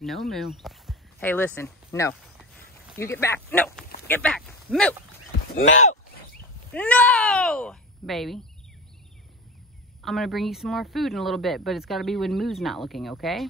No moo. Hey, listen. No. You get back. No. Get back. Moo. Moo. No! Baby. I'm going to bring you some more food in a little bit, but it's got to be when Moo's not looking, okay?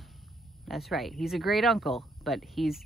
That's right. He's a great uncle, but he's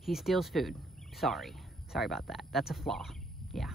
he steals food. Sorry. Sorry about that. That's a flaw. Yeah.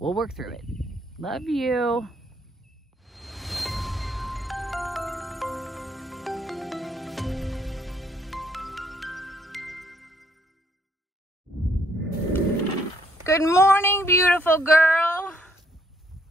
We'll work through it. Love you. Good morning, beautiful girl.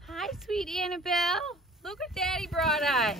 Hi, sweet Annebelle. Look what Daddy brought us.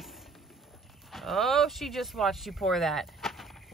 Oh, she just watched you pour that.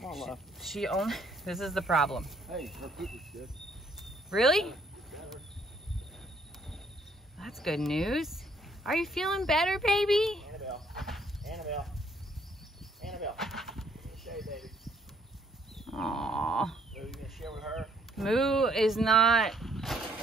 Mama. She only. This is the problem. Hey, her poop is good. Really? That's good news. Are you feeling better, baby? Annebelle. Annebelle. Annebelle. Let me show you, baby. Aww. You gonna share with her? Moo is not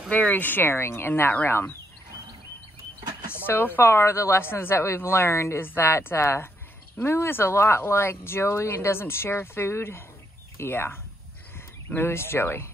very sharing in that realm. So far, the lessons that we've learned is that uh, Moo is a lot like Joey and doesn't share food. Yeah, Moo is Joey.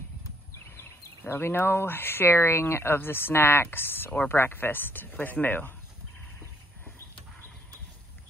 There'll be no sharing of the snacks or breakfast with Moo.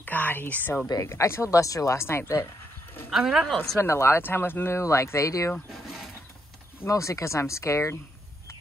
God, he's so big. I told Lester last night that, I mean, I don't spend a lot of time with Moo like they do. Mostly because I'm scared.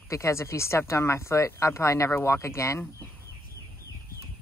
Because if he stepped on my foot, I'd probably never walk again.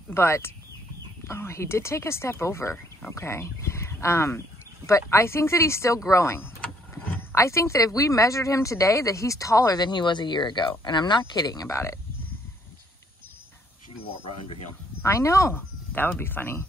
But, oh, he did take a step over. Okay. Um, but I think that he's still growing. I think that if we measured him today, that he's taller than he was a year ago. And I'm not kidding about it. She can walk right under him. I know. That would be funny.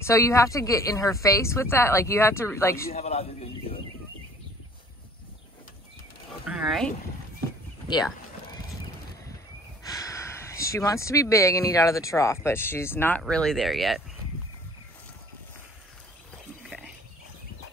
So you have to get in her face with that? Like you have to, like, You have it out, you do it. All right. Yeah. She wants to be big and eat out of the trough, but she's not really there yet. Okay.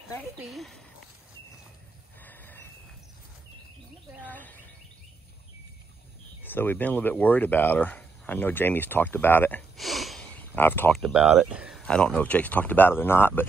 Baby. So we've been a little bit worried about her. I know Jamie's talked about it. I've talked about it. I don't know if Jake's talked about it or not, but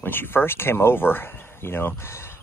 when she first came over, you know,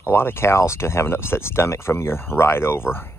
a lot of cows can have an upset stomach from your ride over.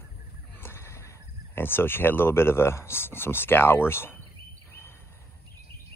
And so she had a little bit of a, some scours.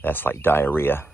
That's like diarrhea.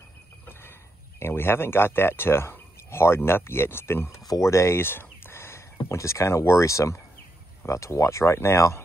And we haven't got that to harden up yet. It's been four days, which is kind of worrisome. About to watch right now.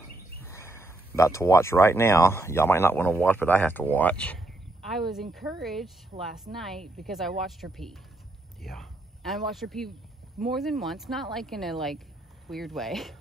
About to watch right now. Y'all might not want to watch, but I have to watch. I was encouraged last night because I watched her pee. Yeah. I watched her pee more than once, not like in a like weird way.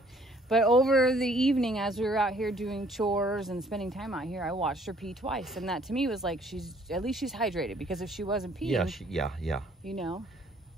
But over the evening as we were out here doing chores and spending time out here, I watched her pee twice. And that to me was like she's at least she's hydrated because if she wasn't peeing, Yeah, she, yeah, yeah. you know,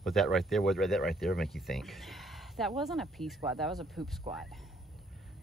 But that right there, what that right there make you think? that wasn't a pee squat, that was a poop squat.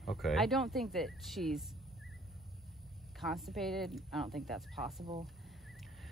Okay. I don't think that she's constipated. I don't think that's possible.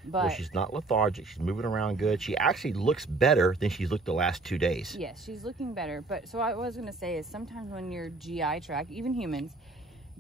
But well, she's not lethargic. She's moving around good. She actually looks better than she's looked the last two days. yes, she's looking better. But so I was going to say is sometimes when your GI tract, even humans,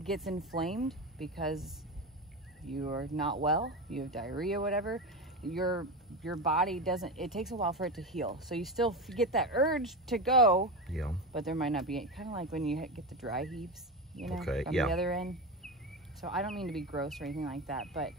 gets inflamed because you are not well, you have diarrhea, whatever. Your your body doesn't. It takes a while for it to heal. So you still get that urge to go, Yeah. but there might not be kind of like when you get the dry heaves, you know, Okay, from yeah. the other end. So I don't mean to be gross or anything like that, but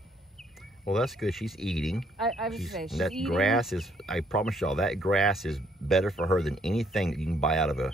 Well, that's good. She's eating. I, I was She's, say she's that eating. grass is. I promise y'all, that grass is better for her than anything that you can buy out of a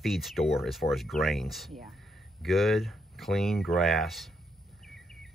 feed store as far as grains. Yeah, Good, clean grass.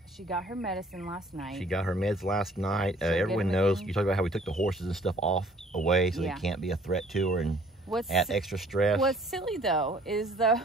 she got her medicine last night. She got her meds last night. Uh, everyone knows. You talk about how we took the horses and stuff off away so Yeah. they can't be a threat to her and what's add extra stress. what's silly though is the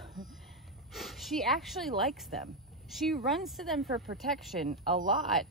she actually likes them. She runs to them for protection a lot,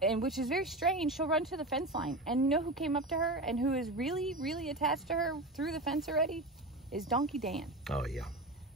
and which is very strange. She'll run to the fence line, and you know who came up to her and who is really, really attached to her through the fence already is Donkey Dan. Oh yeah.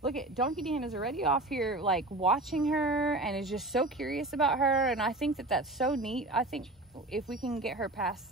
look at Donkey Dan is already off here like watching her and is just so curious about her and I think that that's so neat. I think if we can get her past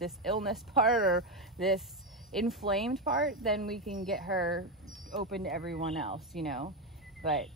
this illness part or this inflamed part, then we can get her open to everyone else, you know. But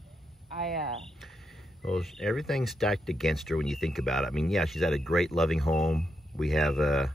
I uh Well, everything's stacked against her when you think about it. I mean, yeah, she's at a great, loving home. We have uh,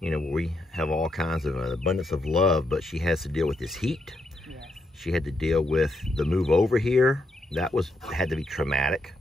you know, we have all kinds of uh, abundance of love, but she has to deal with this heat. Yes. She had to deal with the move over here. That was had to be traumatic.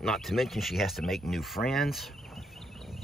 Not to mention she has to make new friends.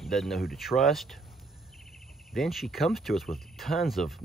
Doesn't know who to trust. Then she comes to us with tons of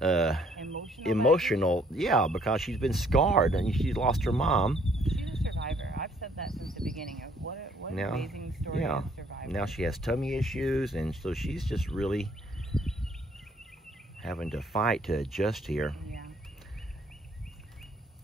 uh, Emotional. emotional, yeah, because she's been scarred and she lost her mom. She's a survivor. I've said that since the beginning of what a, what Now- amazing story yeah. of survival. Now she has tummy issues, and so she's just really having to fight to adjust here. Yeah.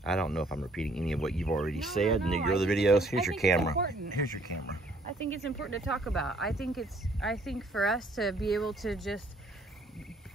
I don't know if I'm repeating any of what you've already No, said no, in no, your I other videos. it's- Here's I your think it's camera. important. Here's your camera. I think it's important to talk about. I think it's I think for us to be able to just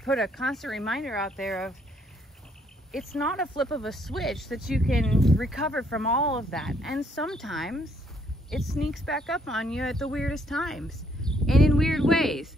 put a constant reminder out there of it's not a flip of a switch that you can recover from all of that. And sometimes it sneaks back up on you at the weirdest times and in weird ways.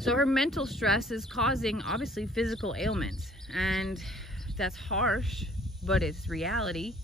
So her mental stress is causing obviously physical ailments and that's harsh, but it's reality.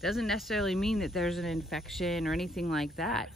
Doesn't necessarily mean that there's an infection or anything like that.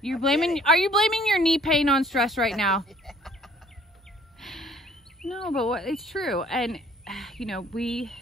You're blaming are you blaming your knee pain on stress right now? no, but what it's true. And you know, we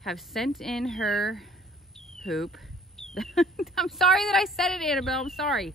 have sent in her poop. I'm sorry that I said it, Annebelle. I'm sorry.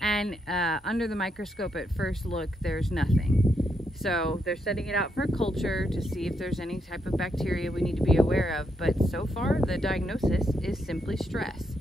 And uh, under the microscope at first look, there's nothing. So they're setting it out for culture to see if there's any type of bacteria we need to be aware of. But so far, the diagnosis is simply stress.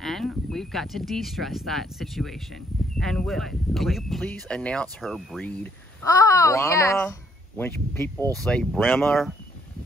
And we've got to de-stress that situation. And will. Can you please announce her breed? Oh, Brahma. When people say Bremer,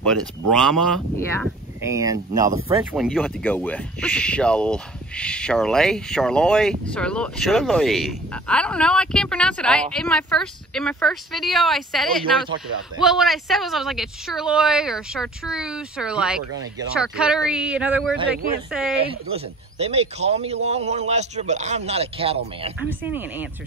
but it's Brahma. Yeah. And now the French one you have to go with. Chal, Charlet, Charloy, Charlotte. Charloy. I don't know. I can't pronounce it. I Oh. in my first in my first video I said Oh, it you and I was talked about that. well what I said was I was like it's Charloy or Chartreuse or like are gonna get onto it, charcuterie in other words that I can't say. hey, listen, they may call me Longhorn Lester, but I'm not a cattleman. I'm standing an ants or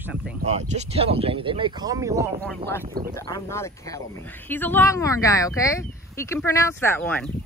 something. All right, just tell them, Jamie. They may call me Longhorn Lester, but I'm not a cattleman. He's a longhorn guy, okay? He can pronounce that one.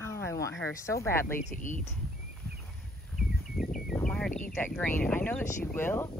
Oh, I want her so badly to eat. I want her to eat that grain. I know that she will.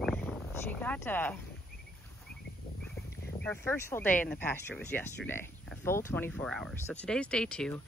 She got uh, her first full day in the pasture was yesterday, a full 24 hours. So today's day two,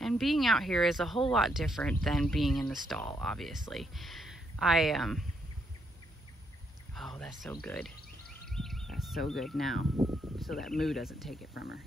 and being out here is a whole lot different than being in the stall. Obviously, I um. Oh, that's so good. That's so good now so that moo doesn't take it from her.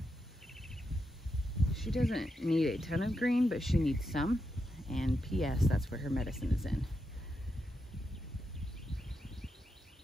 She doesn't need a ton of green, but she needs some. And P.S., that's where her medicine is in.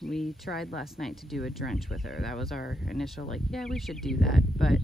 We tried last night to do a drench with her. That was our initial, like, yeah, we should do that. But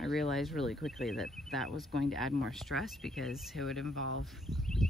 I realized really quickly that that was going to add more stress because it would involve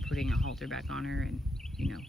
putting a halter back on her and, you know,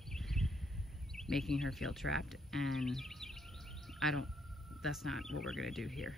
making her feel trapped. And I don't that's not what we're going to do here.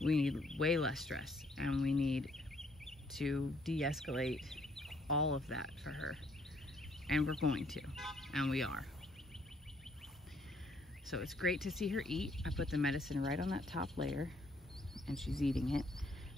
We need way less stress and we need to de escalate all of that for her. And we're going to, and we are. So it's great to see her eat. I put the medicine right on that top layer and she's eating it.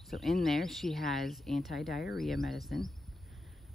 So in there, she has anti diarrhea medicine.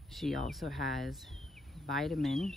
She also has vitamins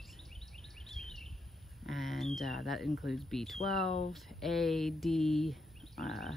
and uh, that includes B12, A, D. Uh,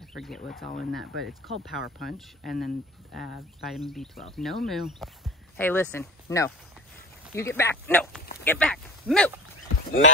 I forget what's all in that, but it's called Power Punch, and then uh, vitamin B12. No moo. Hey, listen, no. You get back. No, get back. Moo, moo.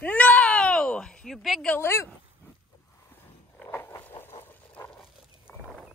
No, you big galoot.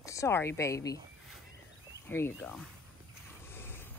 Sorry, baby. Here you go.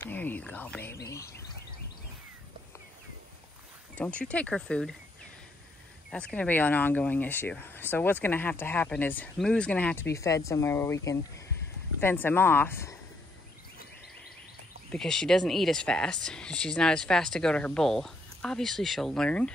There you go, baby. Don't you take her food. That's going to be an ongoing issue. So what's going to have to happen is Moo's going to have to be fed somewhere where we can fence him off because she doesn't eat as fast. She's not as fast to go to her bowl. Obviously she'll learn,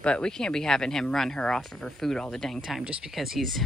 but we can't be having him run her off of her food all the dang time just because he's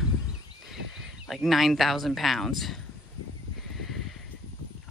like 9,000 pounds.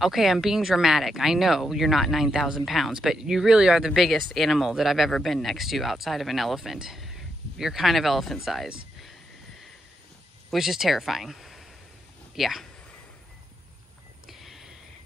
Okay, I'm being dramatic. I know you're not 9,000 pounds, but you really are the biggest animal that I've ever been next to outside of an elephant. You're kind of elephant size, which is terrifying. Yeah.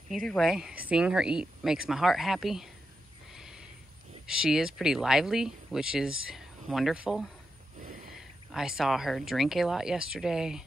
Either way, seeing her eat makes my heart happy. She is pretty lively, which is wonderful. I saw her drink a lot yesterday.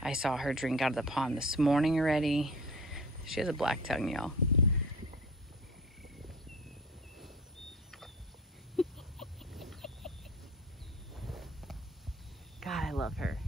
I saw her drink out of the pond this morning already. She has a black tongue, y'all. God, I love her.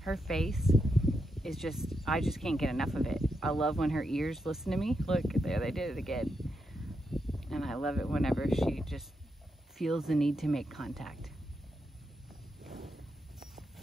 Her face is just, I just can't get enough of it. I love when her ears listen to me. Look, there they did it again. And I love it whenever she just feels the need to make contact.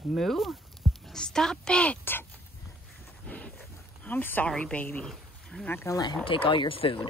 Moo? Stop it! I'm sorry, baby. I'm not gonna let him take all your food.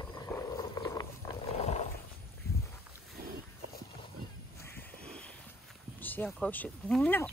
See how close you... No!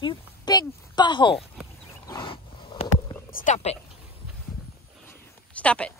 You big butthole! Stop it. Stop it.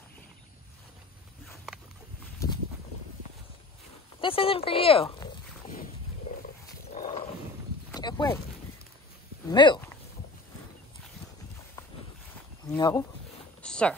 This isn't for you. Wait. away. No, sir.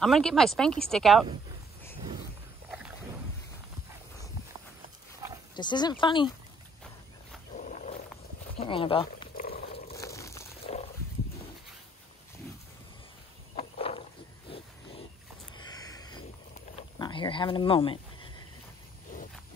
I'm gonna get my spanky stick out. This isn't funny. Here, Annebelle. Not here having a moment.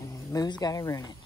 And Moo's gotta ruin it.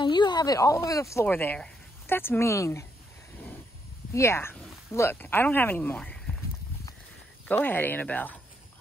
Now you have it all over the floor there. That's mean. Yeah, look, I don't have any more. Go ahead, Annebelle.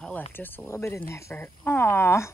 I left just a little bit in there for her. Aw,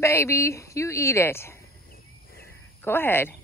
baby, you eat it. Go ahead.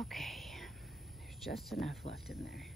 Okay, there's just enough left in there.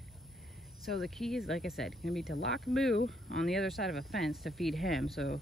So the key is, like I said, gonna be to lock Moo on the other side of a fence to feed him. So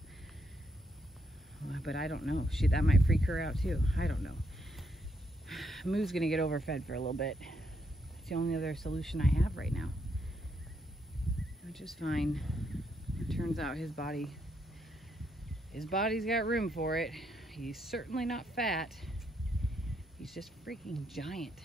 but I don't know. She that might freak her out too. I don't know. Moo's gonna get overfed for a little bit. It's the only other solution I have right now. Which is fine. It turns out his body his body's got room for it. He's certainly not fat. He's just freaking giant.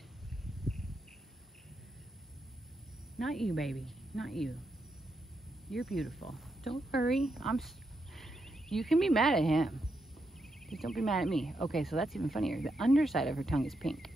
Not you, baby. Not you. You're beautiful. Don't worry. I'm you can be mad at him. Just don't be mad at me. Okay, so that's even funnier. The underside of her tongue is pink.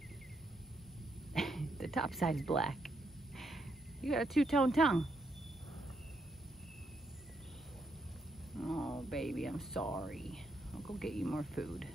the top side is black. You got a two-tone tongue. Oh, baby, I'm sorry. I'll go get you more food.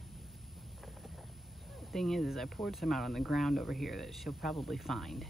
The thing is, is I poured some out on the ground over here that she'll probably find.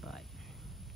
But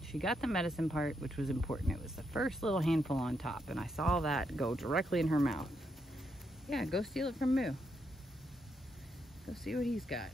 she got the medicine part, which was important. It was the first little handful on top, and I saw that go directly in her mouth. Yeah, go steal it from Moo. Go see what he's got.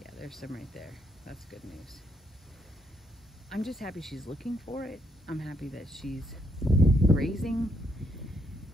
Yeah, there's some right there. That's good news. I'm just happy she's looking for it. I'm happy that she's grazing.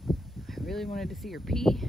I really wanted to see her pee,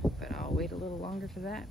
but I'll wait a little longer for that.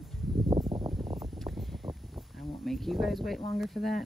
I won't make you guys wait longer for that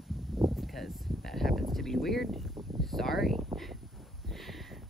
because that happens to be weird. Sorry.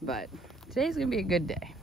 But today's going to be a good day.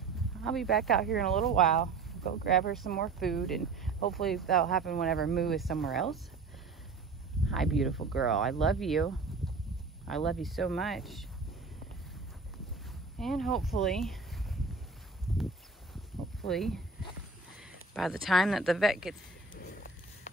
I'll be back out here in a little while. Go grab her some more food and hopefully that'll happen whenever Moo is somewhere else. Hi, beautiful girl. I love you. I love you so much. And hopefully, hopefully, by the time that the vet gets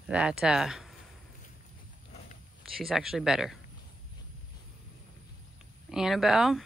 that, uh, she's actually better. Annebelle.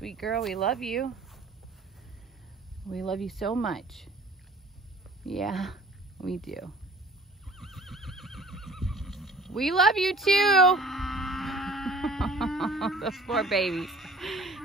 Sweet girl, we love you. We love you so much. Yeah, we do. We love you too. Those poor babies.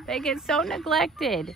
They get so neglected.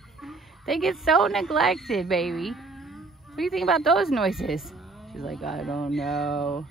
They get so neglected, baby. What do you think about those noises? She's like, I don't know.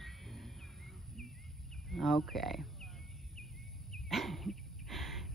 Okay.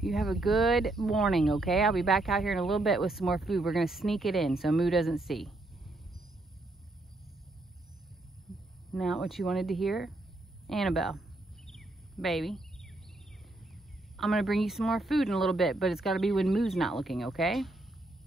You have a good morning, okay? I'll be back out here in a little bit with some more food. We're going to sneak it in so Moo doesn't see. Now, what you wanted to hear? Annebelle, baby. I'm going to bring you some more food in a little bit, but it's got to be when Moo's not looking, okay?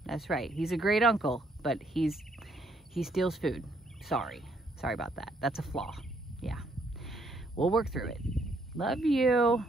That's right. He's a great uncle, but he's he steals food. Sorry. Sorry about that. That's a flaw. Yeah. we'll work through it. Love you.